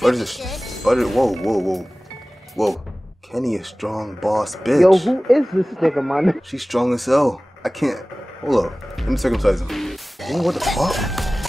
Butter is butter. Whoa, whoa, whoa, whoa. Kenny is strong, boss bitch. Yo, who is this nigga, man? She's strong as hell. I can't. Hold up. Let me circumcise him. Ooh, what the fuck?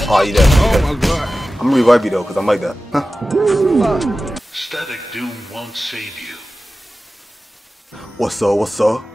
Oh, you dead. Oh my god. I'm gonna revive you though, cause I'm like that. Huh. Static Doom won't save you. What's up? What's up?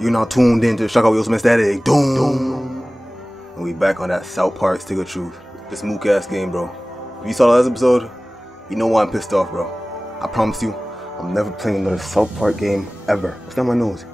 You're now tuned into Shaka Will Smith Static Doom. And we back on that South Park Stick of Truth. This mook ass game, bro. If you saw the last episode, you know why I'm pissed off, bro. I promise you, I'm never playing another South Park game ever. What's that my nose?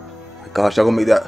My gosh, y'all gonna make that.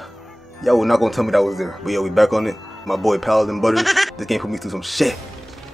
Y'all were not gonna tell me that was there. But yeah, we back on it. My boy Paladin Butters. this game put me through some shit.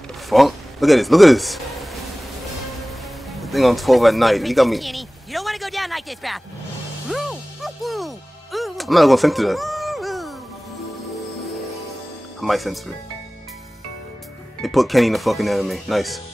The fuck? Look at this, look at this. The thing on 12 at night. He got me. Kenny, you don't want to go down like this, Beth. I'm not gonna censor that. I might censor it. They put Kenny in the fucking anime. Nice.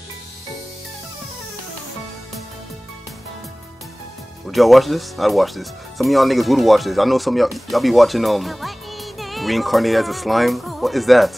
Would y'all watch this? I'd watch this. Some of y'all niggas would watch this. I know some of y'all y'all be watching um reincarnated as a slime. What is that?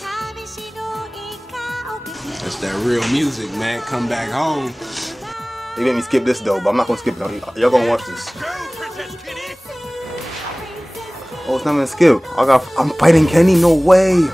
That's that real music, man. Come back home. They made me skip this though, but I'm not gonna skip it. Y'all gonna watch this. Oh, it's not gonna skip. I got. I'm fighting Kenny. No way.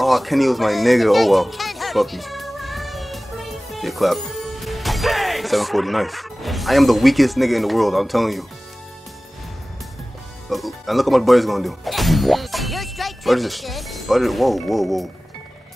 Oh, Kenny was my nigga. Oh well. Fuck you. Yeah, clap. 740, nice. I am the weakest nigga in the world. I'm telling you. Look, and look how much Butter's gonna do. Butter is Butter. Whoa, whoa, whoa,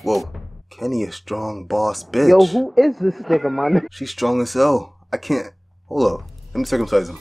whoa. Kenny is strong, boss bitch. Yo, who is this nigga, man? She's strong as hell. I can't. Hold up. Let me circumcise him.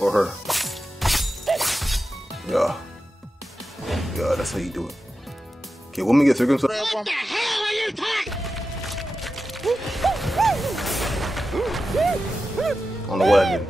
Or her. Yeah. Yeah, that's how you do it. Okay, woman get circumcised. What the hell are you talking? What I did.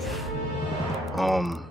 Um.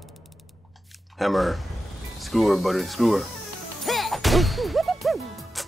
Hammer. Screw her, butter. Screw her.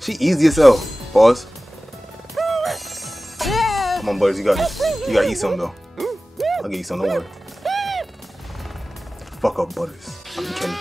She easy as hell. Pause. Come on, Butters. You got. You gotta eat some, though. I'll get you some. Don't worry. Fuck up, Butters. I'm Kenny.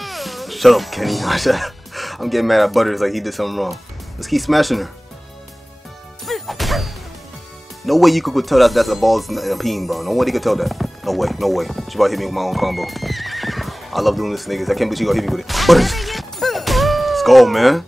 Shut up, Kenny. I'm getting mad at Butters like he did something wrong. Let's keep smashing her. No way you could go tell that that's a balls and a peen, bro. No way you could tell that. No way, no way. She about hit me with my own combo. I love doing this, niggas. I can't believe she gonna hit me with it. Butters. Let's go, man.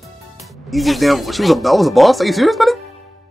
Easiest damn. She was a. That was a boss. Are you serious, buddy?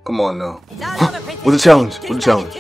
Come on now. What's the challenge? What's the challenge?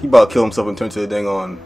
He about to kill himself and turn to the dang on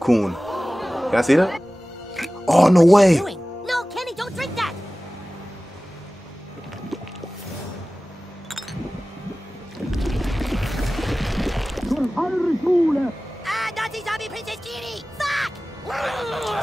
coon. Can I see that? Oh no way!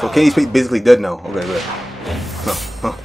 Fuck. So Kenny's basically dead now. Okay, good. Huh, huh.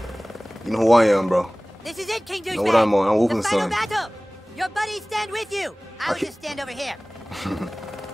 You know who I am, bro. This is it, King know what I'm on. I'm The final Wolfenstein. battle. Your buddies stand with you. I will Okay. just stand over here.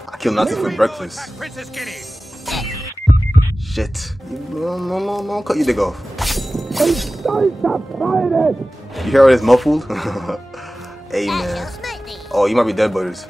I kill Nazi for breakfast. Princess Kenny. Shit. No, no, no, no. Cut your dick off. You hear how it's muffled? hey, man. Oh, you might be dead, Butters.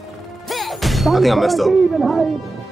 I think I messed up.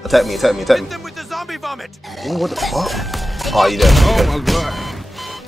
Attack me, attack me, attack me. Them with the zombie vomit. Ooh, what the fuck? Oh, you dead. You Oh dead. my god.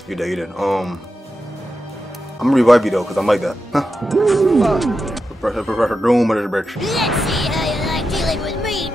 You're dead, you're dead. Um, I'm gonna revive you though, cause I'm like that. Huh. Pressure, pressure, doom, mother bitch. Let's see how you like dealing with me.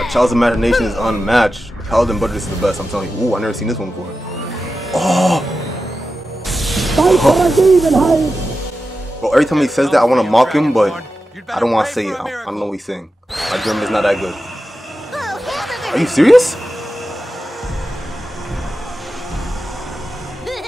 A child's imagination is unmatched. Paladin Butter is the best. I'm telling you. Ooh, I never seen this one before. Oh. Well, every time he says that, I want to mock him, but I don't want to say it. I, I don't know what he's saying. My German is not that good. Are you serious?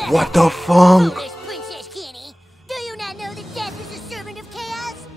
What the fuck? Princess Kenny. Do you not know that death is a servant of chaos?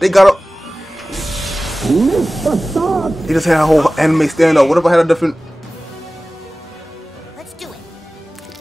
They got a. He just had a whole anime stand up. What if I had a different? Let's do it.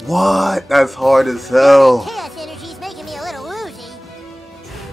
What? That's hard as hell. Chaos energy's making me a little woozy.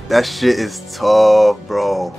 That shit is tough, bro.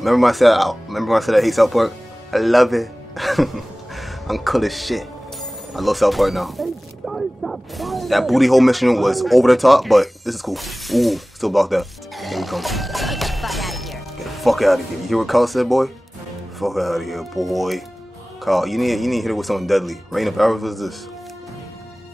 Remember when I said I remember when I said I hate South Park? I love it. I'm cool as shit. I love South Park now. That booty hole mission was over the top, but this is cool. Ooh, still blocked that. Here we come. Get the fuck out of here. Get the fuck out of here. You hear what Kyle said, boy? Fuck out of here, boy. Kyle, you need you need to hit it with something deadly. Rain of powers, what's this?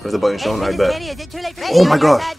Press the button shown, I bet. Kenny, is it too late for Oh my God.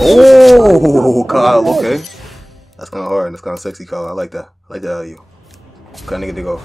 Oh, Kyle, okay. That's kind of hard. That's kind of sexy, Kyle. I like that. I like that out of you. Kind of nigga dig off.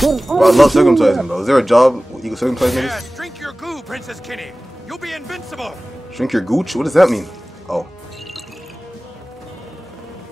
Bro, I love circumcising, bro. Is there a job you can circumcise niggas? Yes, drink your goo, Princess Kenny. You'll be invincible. Shrink your gooch? What does that mean? Oh.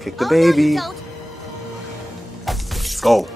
Kick the Oh, baby. don't. Let's go.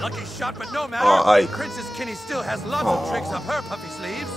Lucky shot, but no matter. Aw, Ike. Princess Kenny still has lots Aw. of tricks up her puffy sleeves.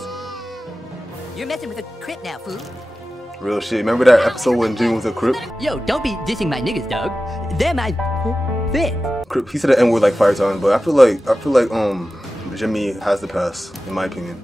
You're messing with a crit now, fool. Real shit. Remember that episode when Jimmy was a crip? Yo, don't be dissing my niggas, dog. They're my fit. Crip. He said the N word like five times, but I feel like I feel like um Jimmy has the pass, in my opinion.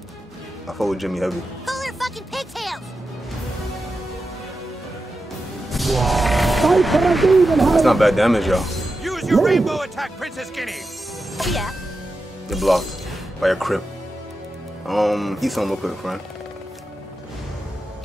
I fought with Jimmy heavy. Pull her fucking pigtails. That's not bad damage, y'all. Use your rainbow attack, Princess Kenny. Yeah. They're blocked by a crip. Um, he's on real quick, friend.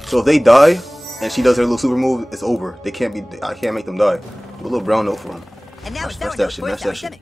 So if they die and she does her little super move, it's over. They can't be. I can't make them die. A little brown note for him. And now That's- that's that shit, for that's that shit.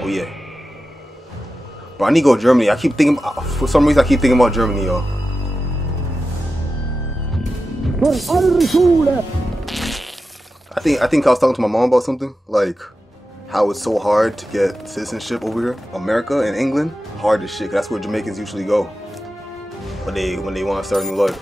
Oh yeah. Bro, I need to go to Germany. I keep thinking. uh, For some reason, I keep thinking about Germany, yo. I think I think I was talking to my mom about something like how it's so hard to get citizenship over here. America and England, hard as shit. that's where Jamaicans usually go when they when they want to start a new life.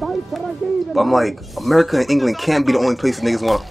But I'm like, America and England can't be the only places niggas want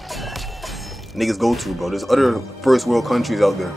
niggas go to, bro. There's other first world countries out there.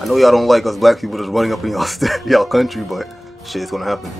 I know y'all don't like us black people just running up in y'all y'all country, but shit, it's gonna happen.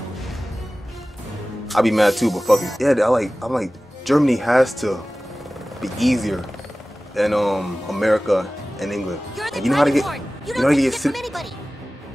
I'll be mad too, but fuck it. Yeah, I like I'm like Germany has to be easier than um America and England. You're And you know how to get. You you know how to take get shit from anybody.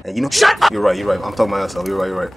and you know Shut up! You're right, you're right. I'm talking about myself. You're right, you're right.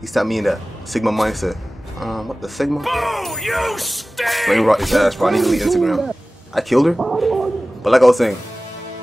He stopped me in that Sigma mindset. Um, what the Sigma? Oh, you stink! Brain rot his ass, bro. I need to delete Instagram. I killed her. But like I was saying,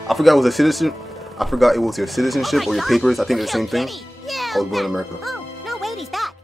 I forgot it was a citizen. I forgot it was your citizenship Oh or your God, papers. I think you they're the same thing. Yeah. I was born in America. Oh, no, wait, he's back.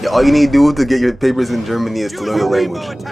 Yeah, all you need to do to get your papers in Germany is to learn your your rainbow language.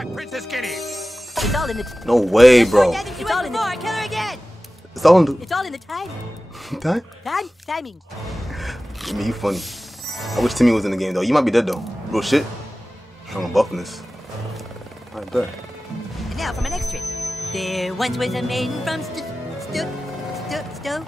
Attack, Princess Kenny. It's all in the No way, bro. It's all in the- Kill her again. It's all in the it's all in the time. time. Time timing. I mean, you funny. I wish Timmy was in the game though. You might be dead though. Real shit. Strong buffness. I bet. And now for my next trick. There once was a maiden from St- St- St- Sto-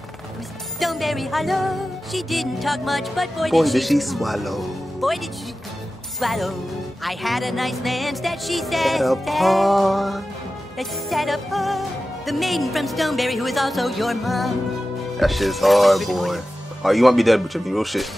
Stoneberry Hollow. She didn't talk much, but boy, Boy, did, did she, she swallow. boy did she swallow. I had a nice lance that she said That apart. that set apart. The maiden from Stoneberry, who is also your mom. That shit's hard, boy. Oh, you might be dead, but Jimmy, real shit.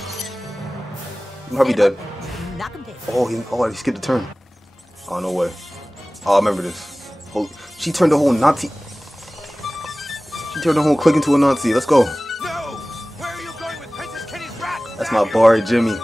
You might be dead. Knock him dead. Oh, he, oh, he skipped a turn. Oh, no way. Oh, I remember this. Holy, she turned the whole Nazi. She turned the whole click into a Nazi. Let's go. No! Where are you going with Princess Kenny's rat? That's my bar, Jimmy.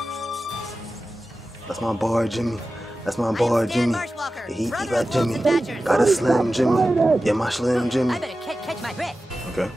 That's my bar, Jimmy. That's my bar, Stan Jimmy. He, he got Jimmy. Wolves and Badgers. Got a slam, Jimmy. Yeah, my slam, Jimmy. I better catch my breath. Okay.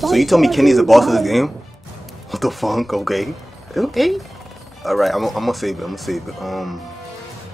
So you tell me Kenny's the boss of this game? What the fuck? Okay. Okay. Alright, I'm, I'm gonna save it. I'm gonna save it. Um,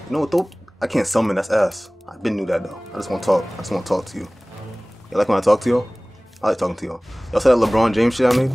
you know what though? I can't summon. That's ass. I've been knew that though. I just want to talk. I just want to talk to you. You like when I talk to you? I like talking to y'all. Y'all saw that LeBron James shit I made?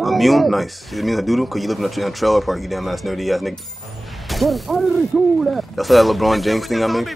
Immune? Nice. He's immune to doodle? Cause you live in a, in a trailer park, you damn ass nerdy ass nigga. Y'all saw that LeBron James thing I made?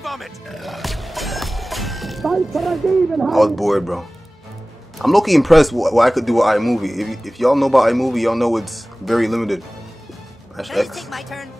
I was bored, bro. I'm low-key impressed what, what I could do with iMovie. If, y- if y'all know about iMovie, y'all know it's very limited. Mash Can I just X. take my turn?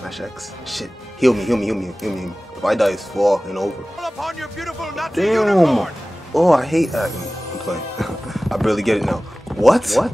Mash X. Shit. Heal me, heal me, heal me, heal me. If I die, it's fall and over. Upon your beautiful Damn. unicorn. Oh, I hate acting. I'm playing. I barely get it now. What? What?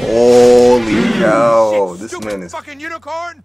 Holy cow! Shit, This man is. fucking unicorn.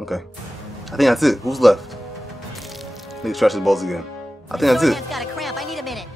Okay. I think that's it. Who's left? Nigga stretch his balls again. I think that's it. got a cramp. I need a minute.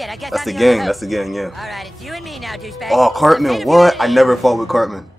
Shit, I guess That's I'm the the gang. other That's the gang. Yeah. All right, it's you and me now, douchebag. Oh, Cartman. What? for I never fought with Cartman.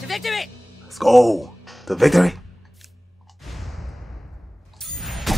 To victory! Let's go. To victory.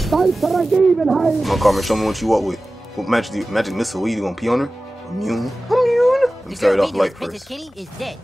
Come on, Cartman, show me what you up with. What magic, do you, magic missile? What you gonna pee on her? Immune? Immune? Let me start it off we knew light Princess first. Kitty is dead.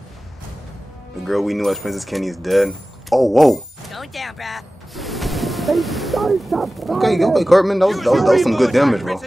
The girl we knew as Princess Kenny is dead. Oh, whoa. Going down, bruh. Okay, okay, Cartman. Was, Use that was, your that was some good damage, bro.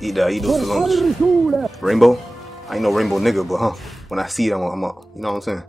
Eat that, eat those for lunch. Rainbow? I ain't no rainbow nigga, but huh? When I see it, I'm, up. You know what I'm saying?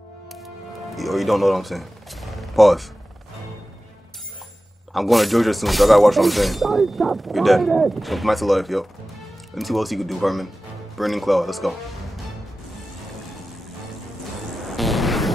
Or you don't know what I'm saying? Pause. I'm going to Georgia soon, so I gotta watch what I'm saying. You're dead. So back to life, yo. Let me see what else you can do, Cartman. Burning Cloud, let's go.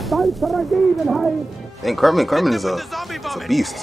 Cartman is a, With the zombie is a vomit. beast.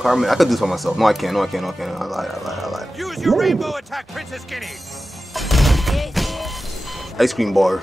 Cartman, I could do this for myself. No, I can't. No, I can't. No, I can't. I lied. I lied. I lied. Use your rainbow attack, Princess Kitty. Ice cream bar.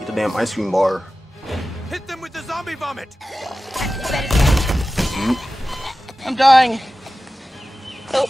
Eat the damn ice cream bar. Hit them with the zombie vomit. I'm dying.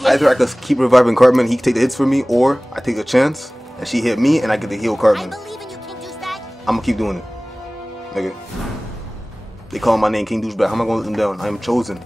Either I could keep reviving Cartman, he can take the hits for me, or I take a chance and she hit me and I get to heal I Cartman. I'm gonna keep doing it. Nigga. They call my name King Douchebag. How am I gonna let them down? I am chosen.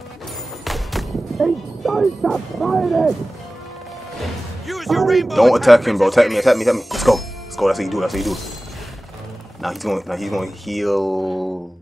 Use your rainbow Don't attack him, bro. Attack me, attack me, attack me. Let's go. Let's go. That's how you do it. That's how you do it. Now he's going. Now he's going to heal.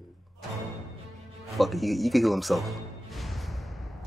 Fuck it. He, he can heal himself.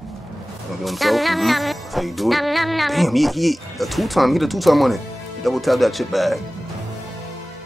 He's gonna heal himself. Mhm. That's how you do it. Damn, he he a two time. He a two time on it. Double tap that chip bag.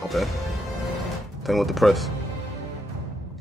Okay. Me what to press.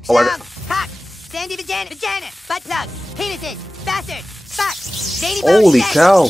Oh, I got. Cock, sandy vagina, vagina, butt plug, penises, bastard, fuck, lady Holy sex. cow!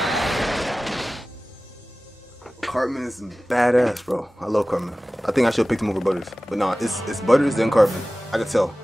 Cartman is badass, bro. I love Cartman. I think I should have picked him over Butters. But nah, it's it's Butters then Cartman. I could tell.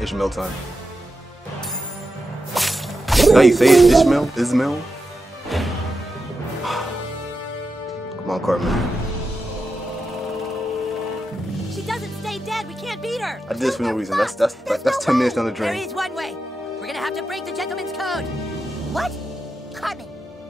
Ishmael time. Now you say it, Ishmael? Ismail? Come on, Cartman. She doesn't stay dead. We can't beat her. I did this for no reason. That's that's that's, that's ten minutes down the There drain. is one way. We're gonna have to break the gentleman's code. What? Cartman,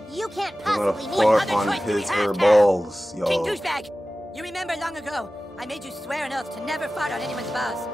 you can't possibly mean other on choice his have her now? balls, King douchebag, you remember long ago I made you swear an oath to never fart on anyone's balls.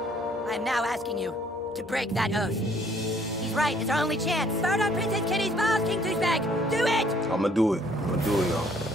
I am now asking you to break that oath. He's right. It's our only chance. Fart on Princess Kitty's balls, King douchebag. Do it. I'm gonna do it. I'm gonna do it, y'all.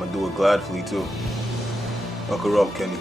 I'm gonna do it gladfully too. Fuck her up, Kenny.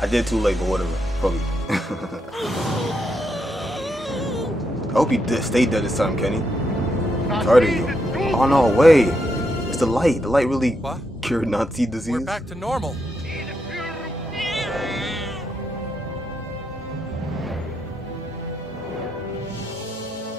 I did too late, but whatever. Fuck it. I hope you did stay dead this time, Kenny. Tired of you. Oh no, wait. It's the light. The light really What? cured Nazi disease. We're back to normal.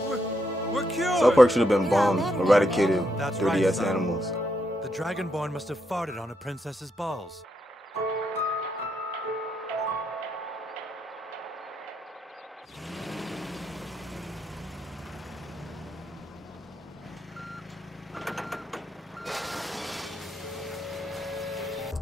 We're, we're cured. South Park should have been bombed, eradicated, That's dirty right, ass son. animals. The Dragonborn must have farted on a princess's balls.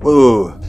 Whoa.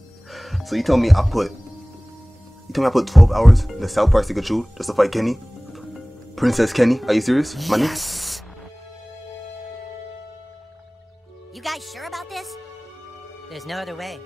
so you told me I put you told me I put 12 hours in the South Park Stick of just to fight Kenny? Princess Kenny? Are you serious? Money? You no other way.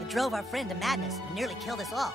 It drove our friend to madness and nearly killed us all.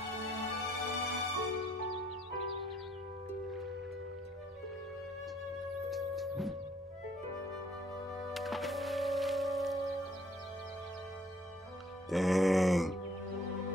Dang.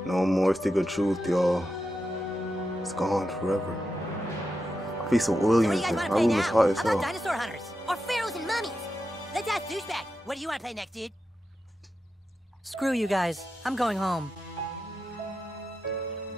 No more Stick of Truth, y'all. It's gone forever. So oily What do you guys want to play now? is hot as How about dinosaur hunters? Or pharaohs and mummies? Let's ask douchebag. What do you want to play next, dude? Screw you guys. I'm going home.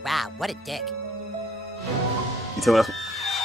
Wow, what a dick. You tell me that's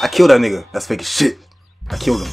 I killed that nigga. That's fake as shit. I killed him.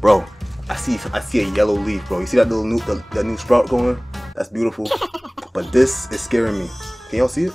Bro, I see I see a yellow leaf, bro. You see that little new the, that new sprout going? That's beautiful. But this is scaring me. Can y'all see it?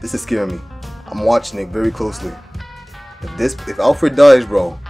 This is scaring me. I'm watching it very closely. If this, if Alfred dies, bro,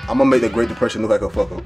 I'm gonna make the Great Depression look like a fuck up.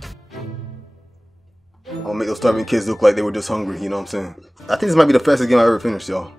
I'm gonna make those starving kids look like they were just hungry. You know what I'm saying? I think this might be the fastest game I ever finished, y'all.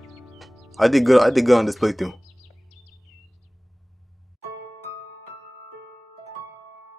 I did good. I did good on this playthrough.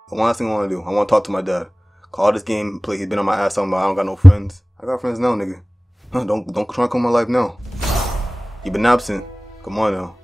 The last thing I want to do, I want to talk to my dad. Call this game, play. He's been on my ass talking about I don't got no friends. I got friends now, nigga. Huh, don't don't try and come my life now. You've been absent. Come on now.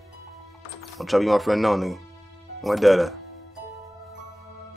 I'm trying to be my friend now, nigga. Where my dad at?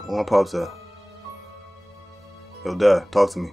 Where my pops at? Yo, dad, talk to me.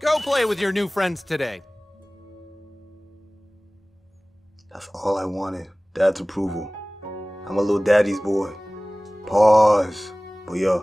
Go play with your new friends today. That's all I wanted. Dad's approval. I'm a little daddy's boy. Pause. But yeah,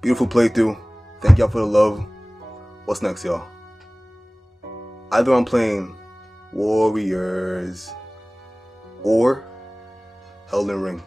beautiful playthrough. Thank y'all for the love. What's next, y'all? Either I'm playing Warriors or Elden Ring.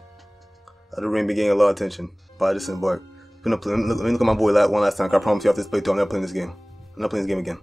Elden Ring been getting a lot of attention by Disembark. Gonna play, let me look at my boy that one last time. I promise you after this playthrough, I'm not playing this game. I'm not playing this game again.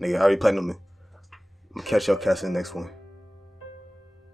Nigga, I already played me. I'm gonna catch y'all cats in the next one.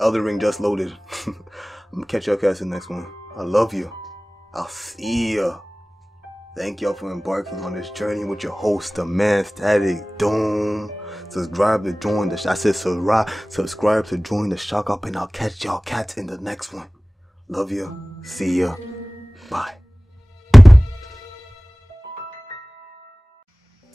Elden Ring just loaded. I'm gonna catch y'all cats in the next one. I love you. I'll see ya. Thank y'all for embarking on this journey with your host, the man Static Doom. Subscribe to join the. I said subscribe. Subscribe to join the shock up, and I'll catch y'all cats in the next one. Love you. See ya. Bye.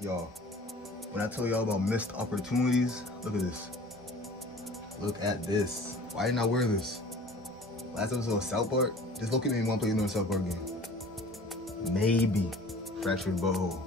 Y'all, when I tell y'all about missed opportunities, look at this. Look at this. Why didn't I wear this? Last episode of South Park. Just look at me and want to play another South Park game. Maybe fractured bow.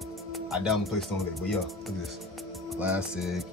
I doubt I'm gonna play but yo, look at this. Classic.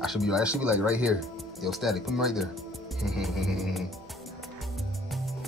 I should be I should be like right here. Yo, static, put me right there.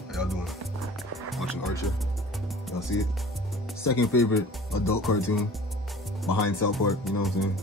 How y'all doing? Watching Archer. Y'all see it? Second favorite adult cartoon behind South Park, you know what I'm saying?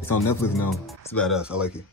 It's on Netflix now. It's badass. I like it.